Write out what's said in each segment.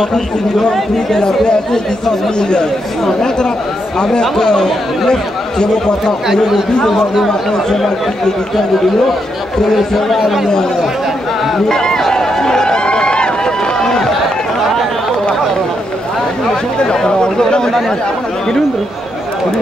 rencontre qui lui ont pris de la PAT 200 000 mètres avec chevaux le début de la démarrage national de pour le cheval Por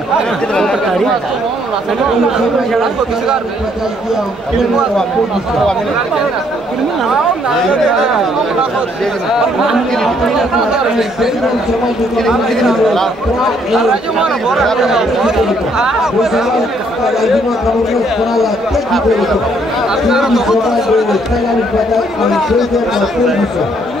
la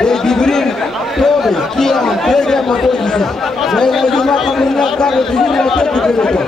de Jibril Tobe, qui est en deuxième position. L'engagement camerounais Carlo toujours la tête du peloton.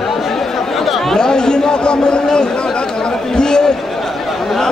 L'engagement camerounais qui est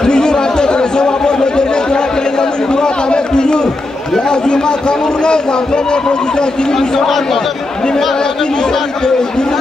toujours en tête, le Sawabo de dernier droite et la ligne droite avec toujours l'engagement camerounais en première position, Jibril Soumana, numéro 1 qui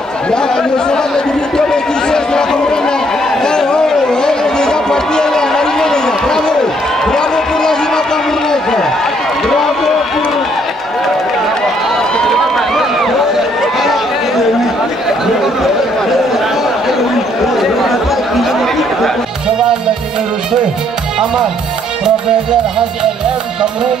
Aman, propriétaire HLM Cameroun,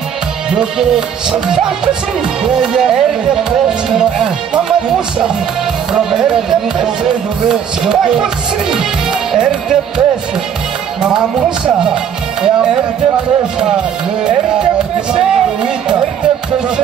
bloqué deuxième numéro 1. Mamad Moussa, Propriétaire du doublé, doublé, bloqué. RTPS, Mamad Moussa, Et enfin, RTPS, RTPC, RTPC,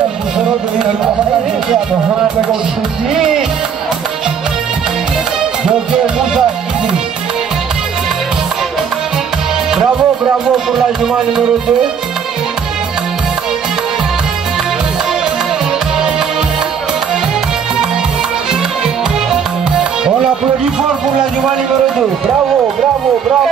Bloqué Moussa Idri. Bravo, bravo pour la jument numéro 2. On applaudit fort pour la jument numéro 2. Bravo, bravo, bravo.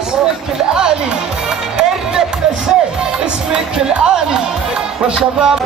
اسمك العالي انك نسيت اسمك العالي والشباب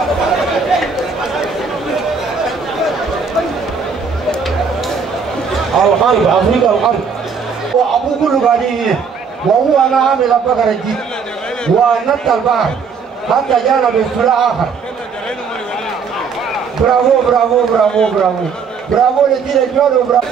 الغرب افريقيا الغرب وابو كله قاعدين هنا وهو أنا عامل بقرة جديد البحر حتى جانا آخر. برافو برافو برافو برافو. برافو برافو.